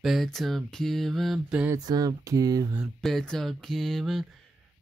Bedtime Ciaran, bedtime Ciaran, bedtime Ciaran,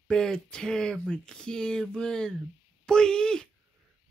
bedtime Ciaran, boy.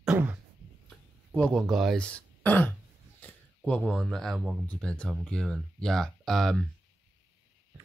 Welcome, guys. Welcome and welcome to bedtime Ciaran. Yeah, um,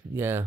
yeah.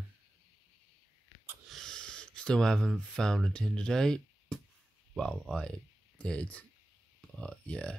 Still haven't found a Tinder date. Well, I did, but yeah.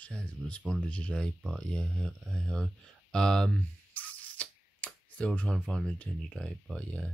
She hasn't responded today, but yeah, hey, ho. Um, still trying to find a Tinder date, but yeah,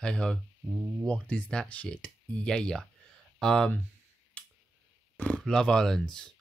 hey ho. What is that shit? Yeah. yeah. Um, Love Islands.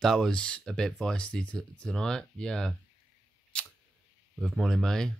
That was a bit feisty t- tonight. Yeah, with Molly-Mae.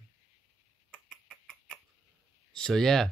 So yeah,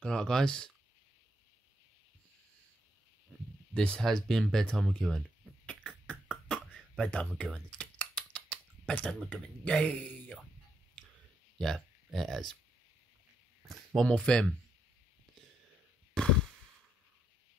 good night, guys. This has been Bedtime McEwen. Bedtime McEwen. Bedtime McEwen. Yeah. Yeah, it has. One more thing.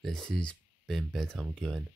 This has been Bedtime McEwen.